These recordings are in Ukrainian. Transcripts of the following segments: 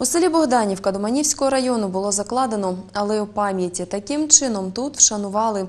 У селі Богданівка Доманівського району було закладено алею пам'яті. Таким чином тут вшанували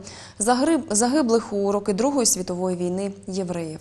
загиблих у роки Другої світової війни євреїв.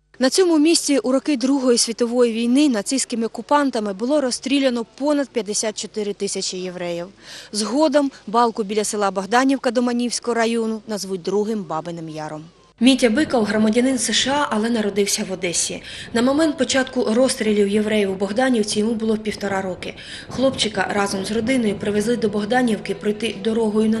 На цьому місці у роки Другої світової війни нацистськими окупантами було розстріляно понад 54 тисячі євреїв. Згодом балку біля села Богданівка Доманівського району назвуть другим Бабиним Яром. Мітя Биков – громадянин США, але народився в Одесі. На момент початку розстрілів євреїв у Богданівці йому було півтора роки. Хлопчика разом з родиною привезли до Богданівки пройти дорогою на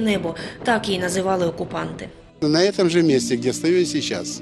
небо. Так її називали окупанти. На этом же месте, где стою и сейчас,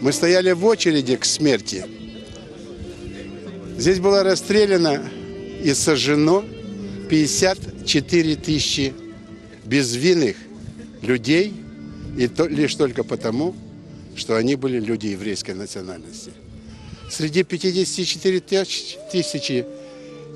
мы стояли в очереди к смерти. Здесь было расстреляно и сожжено 54 тысячи безвинных людей, и то, лишь только потому, что они были люди еврейской национальности. Среди 54 тысяч- тысячи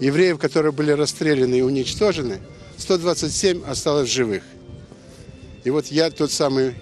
евреев, которые были расстреляны и уничтожены, 127 осталось живых. И вот я тот самый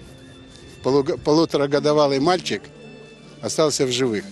полуго- полуторагодовалый мальчик остался в живых.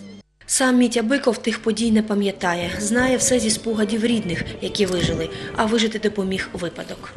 Сам Мітя Биков тих подій не пам'ятає. Знає все зі спогадів рідних, які вижили, а вижити допоміг випадок.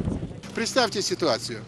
Представьте ситуацию.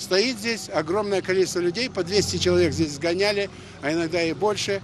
Стоит здесь огромное количество людей, по 200 человек здесь сгоняли, а иногда и больше.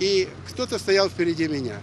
И кто-то стоял впереди меня.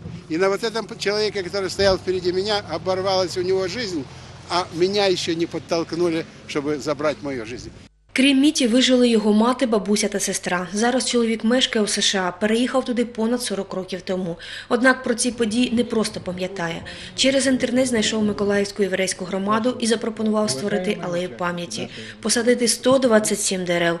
И на вот этом человеке, который стоял впереди меня, оборвалась у него жизнь, а меня еще не подтолкнули, чтобы забрать мою жизнь. Крім Міті, вижили його мати, бабуся та сестра. Зараз чоловік мешкає у США, переїхав туди понад 40 років тому. Однак про ці події не просто пам'ятає. Через інтернет знайшов Миколаївську єврейську громаду і запропонував створити алею пам'яті, посадити 127 дерев,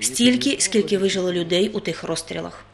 стільки, скільки вижило людей у тих розстрілах.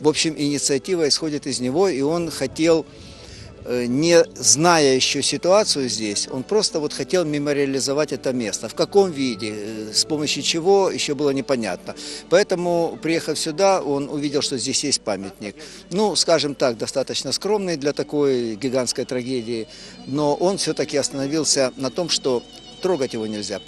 В общем, инициатива исходит из него, и он хотел, э, не зная еще ситуацию здесь, он просто вот хотел мемориализовать это место. В каком виде, э, с помощью чего, еще было непонятно. Поэтому, приехав сюда, он увидел, что здесь есть памятник. Ну, скажем так, достаточно скромный для такой гигантской трагедии, но он все-таки остановился на том, что трогать его нельзя.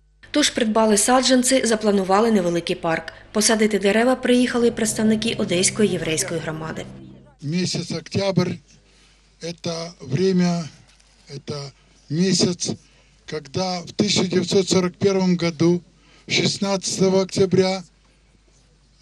Тож придбали саджанці, запланували невеликий парк. Посадити дерева приїхали й представники Одеської єврейської громади. месяц октябрь – это время, это месяц, когда в 1941 году, 16 октября,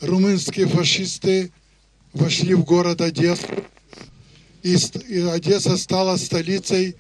румынские фашисты вошли в город Одессу, и, Одесса стала столицей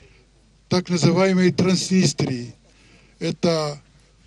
так называемой Транснистрии. Это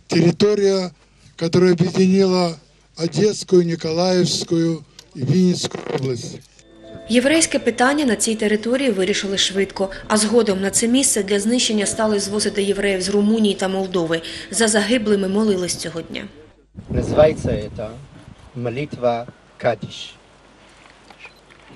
территория, которая объединила Одесскую, Николаевскую и Винницкую области. Єврейське питання на цій території вирішили швидко, а згодом на це місце для знищення стали звозити євреїв з Румунії та Молдови. За загиблими молились цього дня. Называется это молитва Кадиш.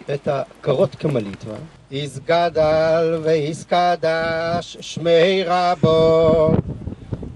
Это короткая молитва. Изгадал ואיזקדש שמי רבו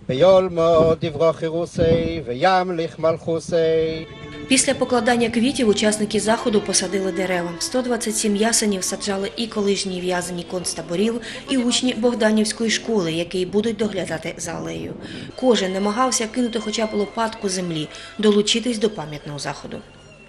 ביולמו דברו חירוסי וימליך מלכוסי Після покладання квітів учасники заходу посадили дерева. 127 ясенів саджали і колишні в'язані концтаборів, і учні Богданівської школи, які будуть доглядати за алеєю. Кожен намагався кинути хоча б лопатку землі, долучитись до пам'ятного заходу.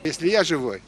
Если я живой,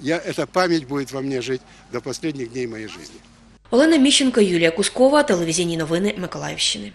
я, эта память будет во мне жить до последних дней моей жизни. Олена Міщенко, Юлія Кускова, телевізійні новини Миколаївщини.